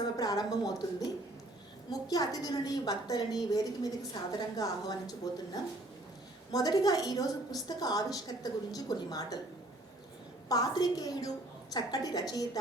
సభ ప్రారంభమవుతుంది. ముఖ్య అతిథులని వక్తలని వేదిక మీదకి సాదరంగా ఆహ్వానించబోతున్నాం. మొదటిగా ఈరోజు పుస్తక ఆవిష్కర్త గురించి కొన్ని మాటలు. పాత్రికేయుడు చక్కటి రచయిత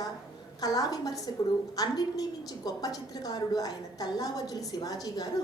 కళా విమర్శకుడు అన్నింటినీ మించి గొప్ప చిత్రకారుడు అయిన తల్లావజ్జుల శివాజీ గారు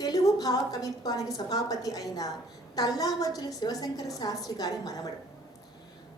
తెలుగు భావ కవిత్వానికి సభాపతి అయిన తల్లావజ్జుల శివశంకర శాస్త్రి గారి మనవడు.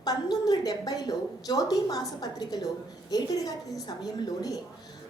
పంతొమ్మిది వందల డెబ్బైలో జ్యోతి మాసపత్రికలో ఎడిటర్గా తీసిన సమయంలోనే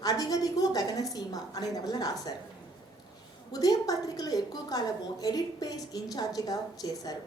అదిగదిగో గగనసీమ అనే నవల రాశారు. ఉదయం పత్రికలో ఎక్కువ కాలము ఎడిట్ పేజ్ ఇన్ఛార్జిగా చేశారు.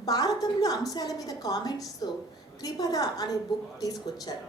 భారతంలో అంశాల మీద కామెంట్స్తో త్రిపద అనే బుక్ తీసుకొచ్చారు.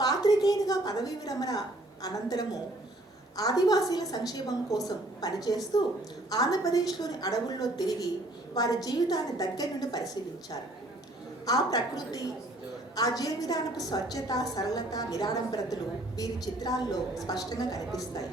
పాత్రికేయునిగా పదవీ విరమణ అనంతరము ఆదివాసీల సంక్షేమం కోసం పనిచేస్తూ ఆంధ్రప్రదేశ్లోని అడవుల్లో తిరిగి వారి జీవితాన్ని దగ్గర నుండి పరిశీలించారు. ఆ ప్రకృతి ఆ విధానపు స్వచ్ఛత సరళత నిరాడంబరతలు వీరి చిత్రాల్లో స్పష్టంగా కనిపిస్తాయి.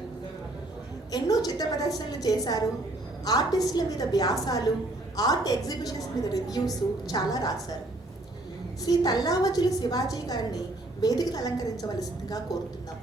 ఎన్నో చిత్ర ప్రదర్శనలు చేశారు. ఆర్టిస్టుల మీద వ్యాసాలు ఆర్ట్ ఎగ్జిబిషన్స్ మీద రివ్యూస్ చాలా రాశారు. శ్రీ తల్లావజులు శివాజీ గారిని వేదికను అలంకరించవలసిందిగా కోరుతున్నాం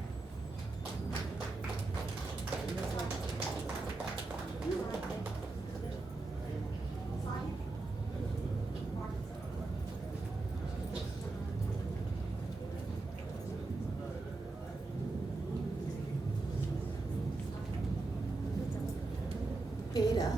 పేరా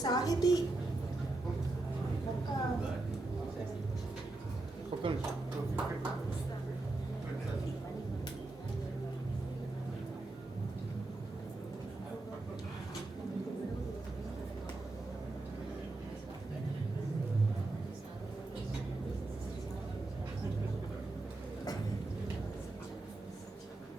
సాహితీ ఒక్క నిమిషం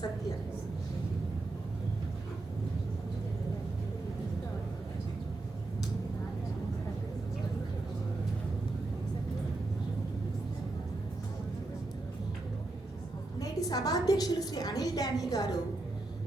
సత్య నేటి సభాధ్యక్షులు శ్రీ అనిల్ డానీ గారు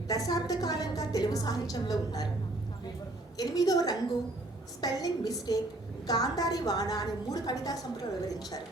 దశాబ్ద కాలంగా తెలుగు సాహిత్యంలో ఉన్నారు. ఎనిమిదో రంగు స్పెల్లింగ్ మిస్టేక్ గాంధారి వాన అనే మూడు కవితా సంపులు వివరించారు.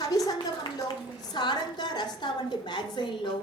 కవి సంగమంలో సారంగా రస్తా వంటి మ్యాగజైన్లో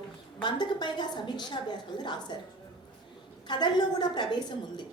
వందకు పైగా సమీక్షా వ్యాసాలు రాశారు. కథల్లో కూడా ప్రవేశం ఉంది.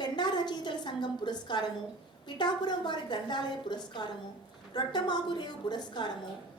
పెన్నా రచయితల సంఘం పురస్కారము పిఠాపురం వారి గ్రంథాలయ పురస్కారము రొట్టమాగురేవు పురస్కారము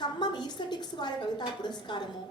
ఖమ్మం ఈస్థెటిక్స్ వారి కవితా పురస్కారము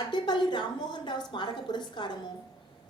అద్దెపల్లి రామ్మోహన్ రావు స్మారక పురస్కారము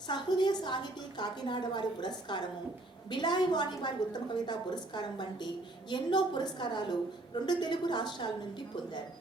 సహృదయ సాహితీ కాకినాడ వారి పురస్కారము బిలాయి వాణి వారి ఉత్తమ కవితా పురస్కారం వంటి ఎన్నో పురస్కారాలు రెండు తెలుగు రాష్ట్రాల నుండి పొందారు.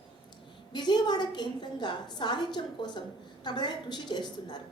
విజయవాడ కేంద్రంగా సాహిత్యం కోసం తమదైన కృషి చేస్తున్నారు.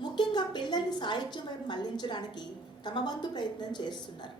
ముఖ్యంగా పిల్లల్ని సాహిత్యం వైపు మళ్ళించడానికి తమ వంతు ప్రయత్నం చేస్తున్నారు.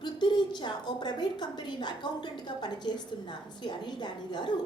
వృత్తిరీత్యా ఓ ప్రైవేట్ కంపెనీలో అకౌంటెంట్గా పనిచేస్తున్న శ్రీ అనిల్ డానీ గారు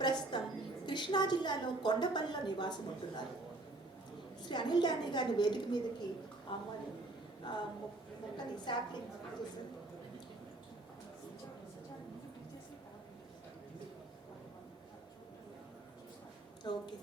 ప్రస్తుతం కృష్ణా జిల్లాలో కొండపల్లిలో నివాసం ఉంటున్నారు శ్రీ అనిల్ డానీ గారిని వేదిక మీదకి మొక్కని ఓకే.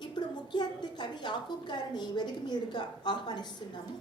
ఇప్పుడు ముఖ్య అతిథి కవి యాకూబ్ గారిని వేదిక మీదుగా ఆహ్వానిస్తున్నాము.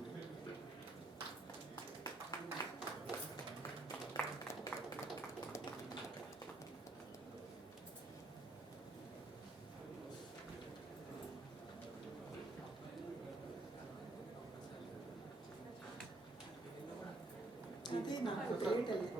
అదే నాకు తెలియటలేదు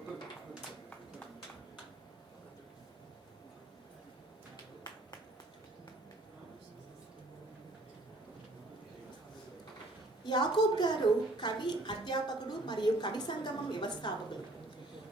యాకూబ్ గారు కవి అధ్యాపకుడు మరియు కవి సంగమం వ్యవస్థాపకుడు.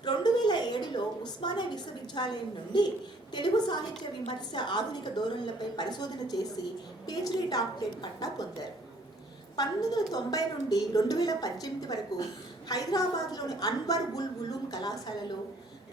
రెండు వేల ఏడులో ఉస్మానియా విశ్వవిద్యాలయం నుండి తెలుగు సాహిత్య విమర్శ ఆధునిక ధోరణులపై పరిశోధన చేసి పిహెచ్డీ డాక్టరేట్ పట్టా పొందారు. పంతొమ్మిది వందల తొంభై నుండి రెండు వేల పద్దెనిమిది వరకు హైదరాబాద్లోని అన్వర్ ఉల్ ఉలూమ్ కళాశాలలో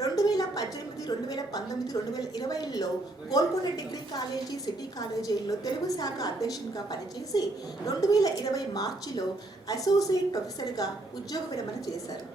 రెండు వేల పద్దెనిమిది రెండు వేల పంతొమ్మిది రెండు వేల ఇరవైలో గోల్కొండ డిగ్రీ కాలేజీ సిటీ కాలేజీల్లో తెలుగు శాఖ అధ్యక్షునిగా పనిచేసి రెండు వేల ఇరవై మార్చిలో అసోసియేట్ ప్రొఫెసర్గా ఉద్యోగ విరమణ చేశారు.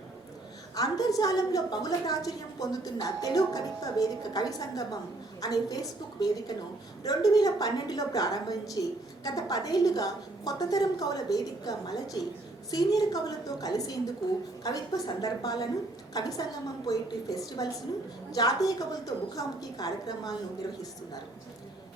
అంతర్జాలంలో బహుళ ప్రాచుర్యం పొందుతున్న తెలుగు కవిత్వ వేదిక కవి సంగమం అనే ఫేస్బుక్ వేదికను రెండు వేల పన్నెండులో ప్రారంభించి గత పదేళ్ళుగా కొత్త తరం కవుల వేదికగా మలచి సీనియర్ కవులతో కలిసేందుకు కవిత్వ సందర్భాలను కవి సంగమం పోయిటరీ ఫెస్టివల్స్ను జాతీయ కవులతో ముఖాముఖి కార్యక్రమాలను నిర్వహిస్తున్నారు.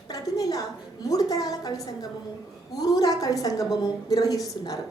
ప్రతి నెల మూడు తరాల కవి సంగమము ఊరూరా కవి సంగమము నిర్వహిస్తున్నారు.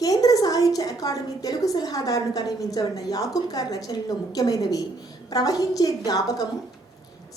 కేంద్ర సాహిత్య అకాడమీ తెలుగు సలహాదారునిగా నియమించబడిన యాకూబ్ గారి రచనల్లో ముఖ్యమైనవి ప్రవహించే జ్ఞాపకము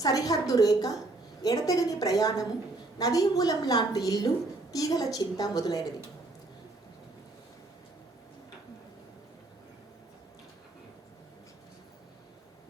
సరిహద్దు రేఖ ఎడతెగని ప్రయాణము నదీమూలం లాంటి ఇల్లు తీగల చింత మొదలైనవి.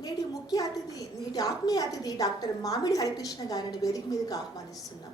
నేటి ముఖ్య అతిథి నేటి ఆత్మీయ అతిథి డాక్టర్ మామిడి హరికృష్ణ గారిని వేదిక మీదకి ఆహ్వానిస్తున్నాం.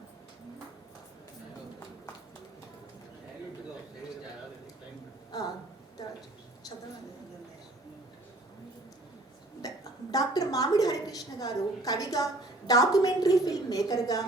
డాక్టర్ మామిడి హరికృష్ణ గారు కవిగా డాక్యుమెంటరీ ఫిల్మ్ మేకర్గా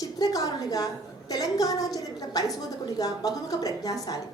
చిత్రకారునిగా తెలంగాణ చరిత్ర పరిశోధకుడిగా బహుముఖ ప్రజ్ఞాశాలి.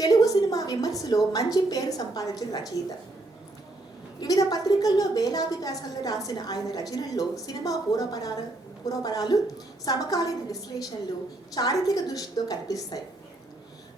తెలుగు సినిమా విమర్శలో మంచి పేరు సంపాదించిన రచయిత. వివిధ పత్రికల్లో వేలాది వ్యాసాలు రాసిన ఆయన రచనల్లో సినిమా పూర్వపరాలు పూర్వపరాలు సమకాలీన విశ్లేషణలు చారిత్రక దృష్టితో కనిపిస్తాయి.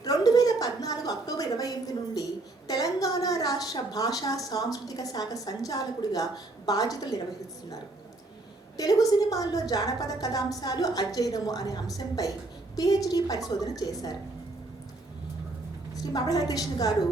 రెండు వేల పద్నాలుగు అక్టోబర్ ఇరవై ఎనిమిది నుండి తెలంగాణ రాష్ట్ర భాషా సాంస్కృతిక శాఖ సంచాలకుడిగా బాధ్యతలు నిర్వహిస్తున్నారు. తెలుగు సినిమాల్లో జానపద కథాంశాలు అధ్యయనము అనే అంశంపై పిహెచ్డి పరిశోధన చేశారు. శ్రీ మమల గారు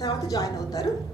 తర్వాత జాయిన్ అవుతారు.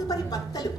తదుపరి వక్తలు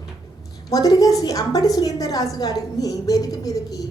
మొదటిగా శ్రీ అంబటి సురేందర్ రాజు గారిని వేదిక మీదకి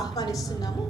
ఆహ్వానిస్తున్నాము.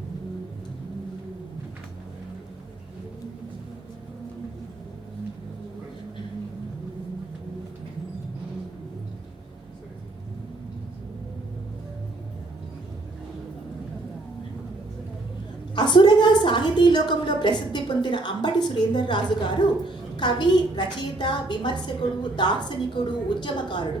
అసురగా సాహితీ లోకంలో ప్రసిద్ధి పొందిన అంబటి సురేందర్ రాజు గారు కవి రచయిత విమర్శకుడు దార్శనికుడు ఉద్యమకారుడు.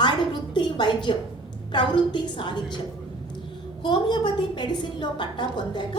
ఆయన వృత్తి వైద్యం ప్రవృత్తి సాహిత్యం. హోమియోపతి మెడిసిన్లో పట్టా పొందాక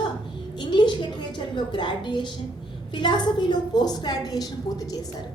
ఇంగ్లీష్ లిటరేచర్లో గ్రాడ్యుయేషన్ ఫిలాసఫీలో పోస్ట్ గ్రాడ్యుయేషన్ పూర్తి చేశారు.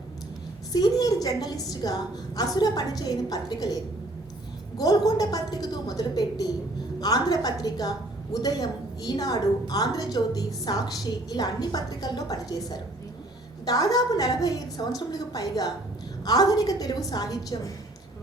సీనియర్ జర్నలిస్ట్గా అసుర పనిచేయని పత్రిక లేదు. గోల్కొండ పత్రికతో మొదలుపెట్టి ఆంధ్ర పత్రిక ఉదయం ఈనాడు ఆంధ్రజ్యోతి సాక్షి ఇలా అన్ని పత్రికల్లో పనిచేశారు. దాదాపు నలభై ఐదు సంవత్సరములకు పైగా ఆధునిక తెలుగు సాహిత్యం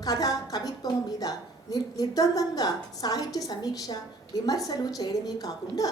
కథ కవిత్వం మీద నిర్- నిర్ద్వందంగా సాహిత్య సమీక్ష విమర్శలు చేయడమే కాకుండా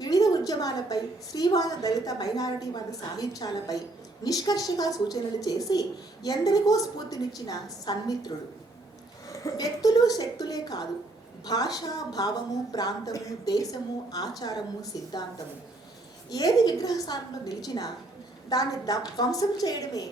వివిధ ఉద్యమాలపై శ్రీవాద దళిత మైనారిటీవాద సాహిత్యాలపై నిష్కర్షగా సూచనలు చేసి ఎందరికో స్ఫూర్తినిచ్చిన సన్మిత్రుడు. వ్యక్తులు శక్తులే కాదు భాష భావము ప్రాంతము దేశము ఆచారము సిద్ధాంతము. ఏది విగ్రహస్థానంలో నిలిచినా దాన్ని ధ్వంసం చేయడమే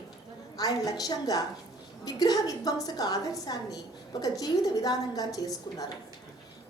ఆయన లక్ష్యంగా విగ్రహ విధ్వంసక ఆదర్శాన్ని ఒక జీవిత విధానంగా చేసుకున్నారు.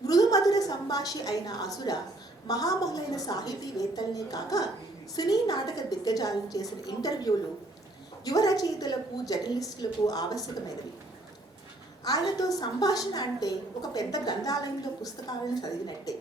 మృదుమధుర సంభాషి అయిన అసుర మహామహులైన సాహితీవేత్తలనే కాక సినీ నాటక దిగ్గజాలను చేసిన ఇంటర్వ్యూలు యువ రచయితలకు జర్నలిస్టులకు ఆవశ్యకమైనవి. ఆయనతో సంభాషణ అంటే ఒక పెద్ద గ్రంథాలయంలో పుస్తకాలను చదివినట్టే.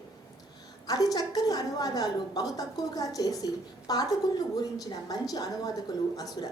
అతి చక్కని అనువాదాలు బహు తక్కువగా చేసి పాఠకులను ఊరించిన మంచి అనువాదకులు అసుర.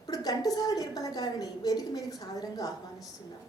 ఇప్పుడు ఘంటసాల నిర్మల గారిని వేదిక మీదకి సాధారణంగా ఆహ్వానిస్తున్నాం.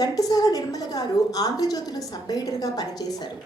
ఘంటసాల నిర్మల గారు ఆంధ్రజ్యోతిలో సబ్ ఎడిటర్గా పనిచేశారు.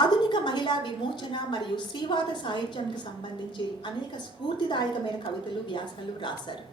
ఆధునిక మహిళా విమోచన మరియు స్త్రీవాద సాహిత్యానికి సంబంధించి అనేక స్ఫూర్తిదాయకమైన కవితలు వ్యాసాలు రాశారు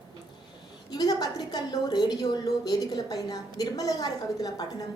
వివిధ పత్రికల్లో రేడియోల్లో వేదికలపైన నిర్మల గారి కవితల పఠనం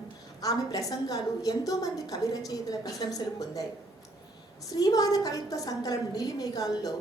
ఆమె ప్రసంగాలు ఎంతోమంది కవి రచయితల ప్రశంసలు పొందాయి. శ్రీవాద కవిత్వ సంకలనం నీలిమేఘాల్లో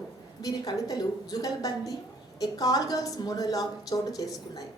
వీరి కవితలు Jugalbandi a call girls monologue చోటు చేసుకున్నాయి.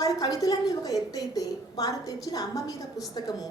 వారి కవితలన్నీ ఒక ఎత్తైతే వారు తెచ్చిన అమ్మ మీద పుస్తకము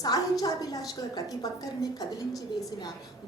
సాహిత్యాభిలాషకుల ప్రతి ఒక్కరిని కదిలించి వేసిన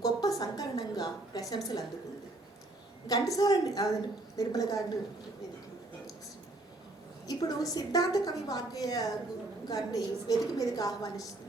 గొప్ప సంకలనంగా ప్రశంసలు అందుకుంది. ఘంటసాల నిర్మల గారిని ఇప్పుడు సిద్ధాంత కవి వాక్య గారిని వెతికి మీదకి ఆహ్వానిస్తుంది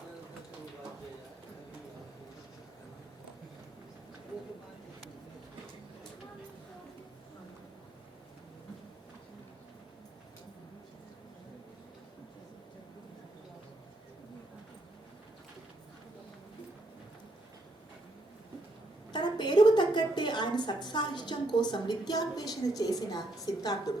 తన పేరుకు తగ్గట్టే ఆయన సత్సాహిత్యం కోసం నిత్యాన్వేషణ చేసిన సిద్ధార్థుడు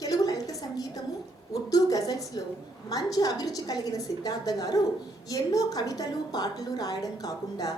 తెలుగు లలిత సంగీతము ఉర్దూ గజల్స్లో మంచి అభిరుచి కలిగిన సిద్ధార్థ గారు ఎన్నో కవితలు పాటలు రాయడం కాకుండా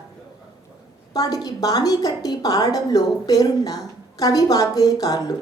వాటికి బాణీ కట్టి పాడడంలో పేరున్న కవి వాగ్గేయకారులు.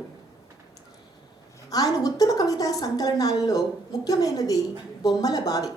ఆయన ఉత్తమ కవితా సంకలనాలలో ముఖ్యమైనది బొమ్మల బావి.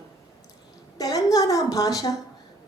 తెలంగాణ భాష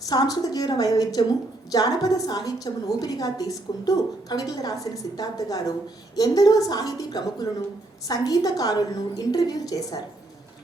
సాంస్కృతిక జీవన వైవిధ్యము జానపద సాహిత్యమును ఊపిరిగా తీసుకుంటూ కవితలు రాసిన సిద్ధార్థ గారు ఎందరో సాహితీ ప్రముఖులను సంగీతకారులను ఇంటర్వ్యూలు చేశారు.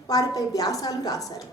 వారిపై వ్యాసాలు రాశారు.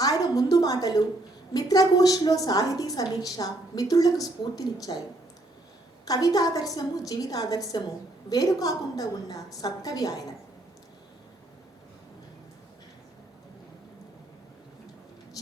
ఆయన ముందు మాటలు మిత్రఘోష్లో సాహితీ సమీక్ష మిత్రులకు స్ఫూర్తినిచ్చాయి. కవితాదర్శము జీవితాదర్శము వేరు కాకుండా ఉన్న సత్కవి ఆయన.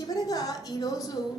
చివరగా ఈరోజు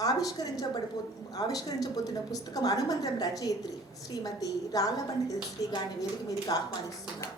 ఆవిష్కరించబడిపో ఆవిష్కరించబోతున్న పుస్తకం అనుమంత్రం రచయిత్రి శ్రీమతి రాళ్ళబండి శ్రీ గారిని వేదిక మీదకి ఆహ్వానిస్తున్నాం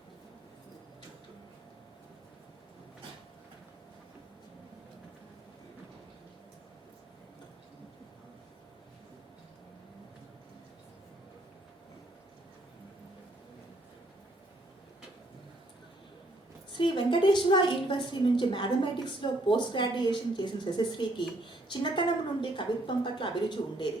శ్రీ వెంకటేశ్వర యూనివర్సిటీ నుంచి మ్యాథమెటిక్స్లో పోస్ట్ గ్రాడ్యుయేషన్ చేసిన శశశ్రీకి చిన్నతనం నుండి కవిత్వం పట్ల అభిరుచి ఉండేది.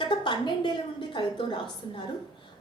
గత పన్నెండేళ్ళ నుండి కవిత్వం రాస్తున్నారు.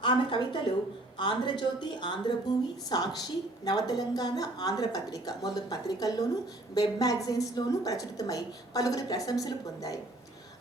ఆమె కవితలు ఆంధ్రజ్యోతి ఆంధ్రభూమి సాక్షి నవతెలంగాణ ఆంధ్రపత్రిక మొదటి పత్రికల్లోనూ వెబ్ మ్యాగజైన్స్లోనూ ప్రచురితమై పలువురి ప్రశంసలు పొందాయి.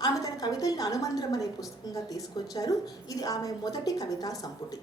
ఆమె తన కవితల్ని అనుమంత్రం అనే పుస్తకంగా తీసుకొచ్చారు. ఇది ఆమె మొదటి కవితా సంపుటి.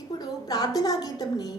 ఇప్పుడు ప్రార్థనా గీతంని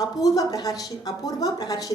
అపూర్వ ప్రహర్షి అపూర్వ ప్రహర్షి